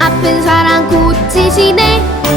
아픈 사랑 고치시네.